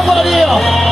나온 거 아니에요.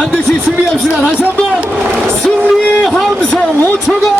반드시 승리합시다. 다시 한번 승리의 함성 5초간